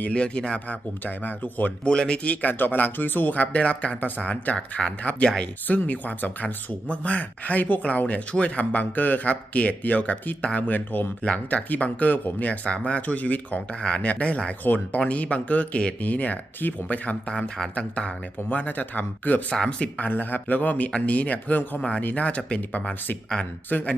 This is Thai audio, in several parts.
มีเรื่องที่น่าภาคภูมิใจมากทุกคนมูลนิธิการจอมพลังช่วยสู้ครับได้รับการประสานจากฐานทัพใหญ่ ซึ่งมีความสำคัญสูงมากๆ ให้พวกเราเนี่ยช่วยทำบังเกอร์ครับเกตเดียวกับที่ตาเมือนทม หลังจากที่บังเกอร์ผมเนี่ยสามารถช่วยชีวิตของทหารเนี่ยได้หลายคน ตอนนี้บังเกอร์เกตนี้เนี่ยที่ผมไปทำตามฐานต่างๆเนี่ยผมว่าน่าจะทำเกือบ 30 อันแล้วครับแล้วก็มีอันนี้เนี่ยเพิ่มเข้ามานี่น่าจะเป็นอีกประมาณ 10 อัน ซึ่งอัน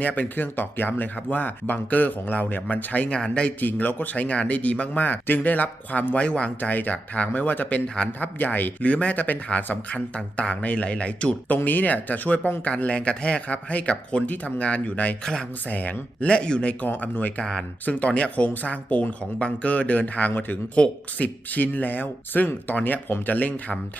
นี้เป็นเครื่องตอกย้ำเลยครับว่าบังเกอร์ของเราเนี่ยมันใช้งานได้จริง แล้วก็ใช้งานได้ดีมากๆ จึงได้รับความความไว้วางใจจากทางไม่ว่าจะเป็นฐานทัพใหญ่ หรือแม้จะเป็นฐานสำคัญต่างๆ ในหลาย ๆ จุด ตรงนี้เนี่ยจะช่วยป้องกันแรงกระแทกครับให้กับคนที่ทำงานอยู่ในคลังแสง และอยู่ในกองอำนวยการ ซึ่งตอนนี้โครงสร้างปูนของบังเกอร์เดินทางมาถึง 60 ชิ้นแล้ว ซึ่งตอนนี้ผมจะเร่งทำ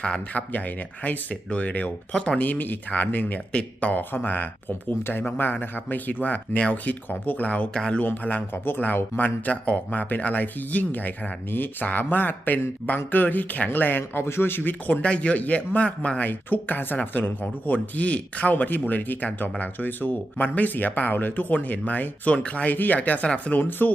ฐานทัพใหญ่เนี่ยให้เสร็จโดยเร็ว เพราะตอนนี้มีอีกฐานหนึ่งเนี่ยติดต่อเข้ามา ผมภูมิใจมากๆนะครับไม่คิดว่าแนวคิดของพวกเราการรวมพลังของพวกเรา มันจะออกมาเป็นอะไรที่ยิ่งใหญ่ขนาดนี้สามารถเป็นบังเกอร์ที่แข็งแรงเอาไปช่วยชีวิตคนได้เยอะแยะมากมาย ทุกการสนับสนุนของทุกคนที่เข้ามาที่มูลนิธิการจอมพลังช่วยสู้ มันไม่เสียเปล่าเลยทุกคนเห็นไหม ส่วนใครที่อยากจะสนับสนุนสู้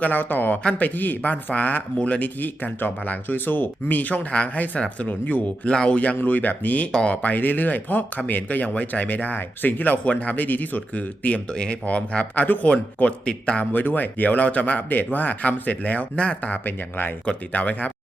กับเราต่อ ท่านไปที่บ้านฟ้ามูลนิธิการจอมพลังช่วยสู้ มีช่องทางให้สนับสนุนอยู่ เรายังลุยแบบนี้ต่อไปเรื่อยๆ เพราะเขมรก็ยังไว้ใจไม่ได้ สิ่งที่เราควรทำได้ดีที่สุดคือเตรียมตัวเองให้พร้อมครับอะทุกคนกดติดตามไว้ด้วย เดี๋ยวเราจะมาอัปเดตว่าทำเสร็จแล้วหน้าตาเป็นอย่างไร กดติดตามไว้ครับ